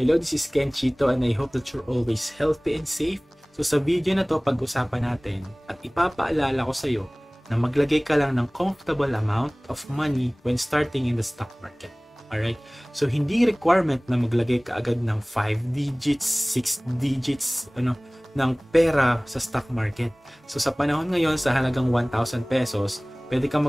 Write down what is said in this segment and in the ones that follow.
Hello, this is Ken Chito and I hope that you're always healthy and safe. So sa video na to, pag-usapan natin at ipapaalala ko sa iyo na maglagay ka lang ng comfortable amount of money when starting in the stock market. Alright? So hindi requirement na maglagay ka agad ng 5 digits, 6 digits, ano, ng pera sa stock market. So sa panahon ngayon sa halagang 1,000 pesos, pwede kang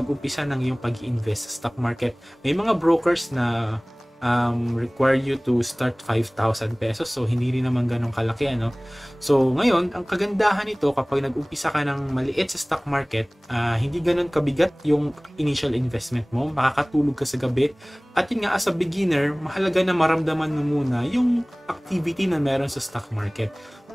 mag-umpisa ng iyong pag-invest sa stock market. May mga brokers na um, require you to start 5,000 pesos. So, hindi rin naman ganun kalaki. Ano? So, ngayon, ang kagandahan nito kapag nag-umpisa ka ng maliit sa stock market, uh, hindi ganun kabigat yung initial investment mo. Makakatulog ka sa gabi. At yun nga, as a beginner, mahalaga na maramdaman mo muna yung activity na meron sa stock market.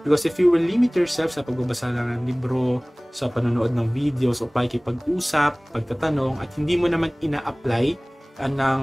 Because if you will limit yourself sa pagbabasa lang ng libro, sa panonood ng videos, o pakikipag-usap, pagtatanong, at hindi mo naman ina-apply ng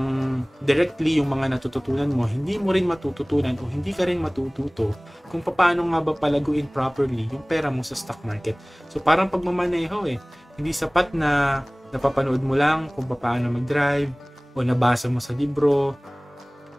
directly yung mga natututunan mo, hindi mo rin matututunan o hindi ka rin matututo kung paano nga ba palaguin properly yung pera mo sa stock market. So parang pagmamaneho eh, hindi sapat na napapanood mo lang kung paano mag-drive o nabasa mo sa libro,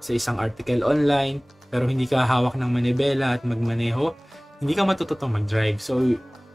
sa isang article online, pero hindi ka hawak ng manibela at magmaneho, hindi ka matututong mag-drive. So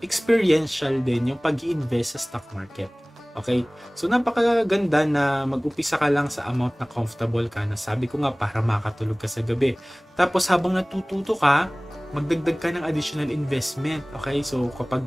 experiential din yung pag invest sa stock market. Okay? So napakaganda na mag-upisa ka lang sa amount na comfortable ka na sabi ko nga para makatulog ka sa gabi. Tapos habang natututo ka, magdagdag ka ng additional investment. Okay? So kapag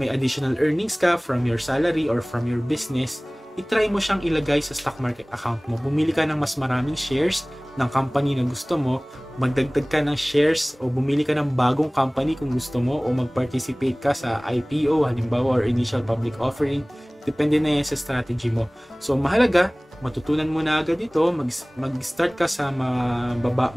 may additional earnings ka from your salary or from your business, itry mo siyang ilagay sa stock market account mo. Bumili ka ng mas maraming shares ng company na gusto mo, magdagdag ka ng shares o bumili ka ng bagong company kung gusto mo o mag-participate ka sa IPO, halimbawa or initial public offering. Depende na yan sa strategy mo. So mahalaga, matutunan mo na agad ito, mag, mag-start ka sa mababa,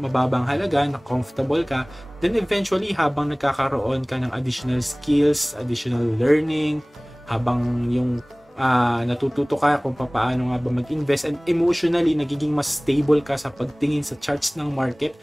mababang halaga na comfortable ka, then eventually habang nagkakaroon ka ng additional skills, additional learning, habang yung uh, natututo ka kung paano nga ba mag-invest and emotionally nagiging mas stable ka sa pagtingin sa charts ng market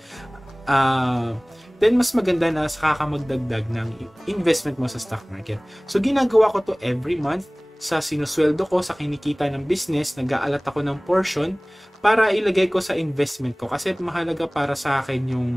uh, then mas maganda na saka ka magdagdag ng investment mo sa stock market. So ginagawa ko to every month sa sinusweldo ko sa kinikita ng business, nag-aalat ako ng portion para ilagay ko sa investment ko kasi mahalaga para sa akin yung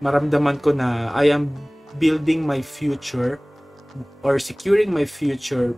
maramdaman ko na I am building my future or securing my future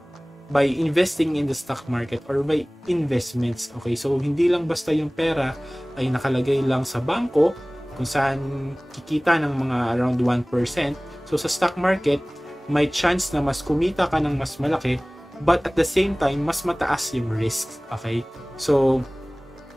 by investing in the stock market or by investments. Okay, so hindi lang basta yung pera ay nakalagay lang sa bangko kung saan kikita ng mga around 1%. So sa stock market, may chance na mas kumita ka ng mas malaki but at the same time, mas mataas yung risk. Okay? So,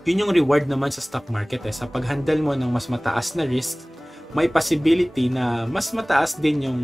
yun yung reward naman sa stock market. Eh. Sa pag-handle mo ng mas mataas na risk, may possibility na mas mataas din yung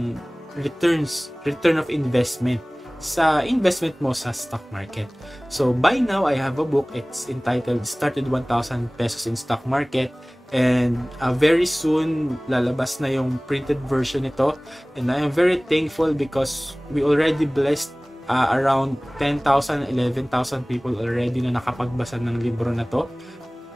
returns, return of investment sa investment mo sa stock market. So by now, I have a book. It's entitled Started 1,000 Pesos in Stock Market. And uh, very soon, lalabas na yung printed version nito. And I am very thankful because we already blessed uh, around 10,000, 11,000 people already na nakapagbasa ng libro na to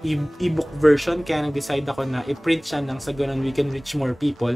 e-book version kaya nag-decide ako na i-print siya nang sa ganun we can reach more people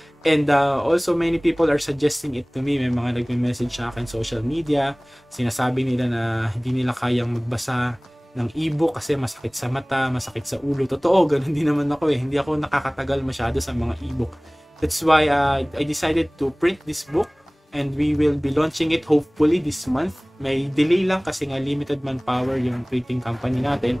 and uh, also many people are suggesting it to me may mga nagme-message sa akin social media sinasabi nila na hindi nila kayang magbasa ng e-book kasi masakit sa mata, masakit sa ulo. Totoo, ganun din naman ako eh. Hindi ako nakakatagal masyado sa mga e-book. That's why uh, I decided to print this book and we will be launching it hopefully this month. May delay lang kasi nga limited manpower yung printing company natin.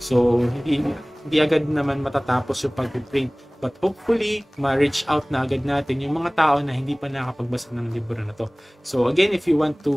So, hindi, hindi agad naman matatapos yung pag-print. But hopefully, ma-reach out na agad natin yung mga tao na hindi pa nakapagbasa ng libro na to. So again, if you want to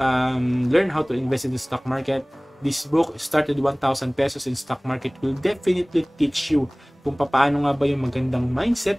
um, learn how to invest in the stock market, this book, Started 1,000 Pesos in Stock Market, will definitely teach you kung paano nga ba yung magandang mindset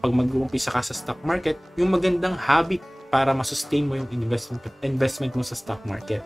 pag mag-uumpisa ka sa stock market, yung magandang habit para ma-sustain mo yung investment investment mo sa stock market.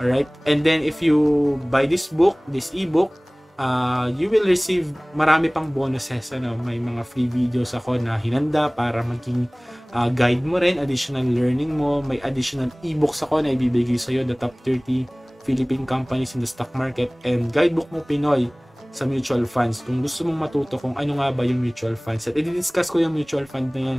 All right? And then if you buy this book, this ebook, uh, you will receive marami pang bonuses. Ano, may mga free videos ako na hinanda para maging uh, guide mo rin, additional learning mo, may additional ebooks ako na ibibigay sa iyo, the top 30 Philippine companies in the stock market and guidebook mo Pinoy sa mutual funds. Kung gusto mong matuto kung ano nga ba yung mutual funds. At i-discuss ko yung mutual fund na yan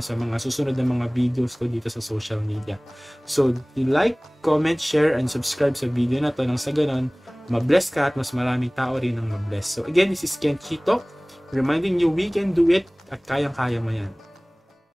sa mga susunod na mga videos ko dito sa social media. So, like, comment, share, and subscribe sa video na to nang sa ganon, mabless ka at mas maraming tao rin ang mabless. So, again, this is Ken Chito reminding you we can do it at kayang-kaya mo yan.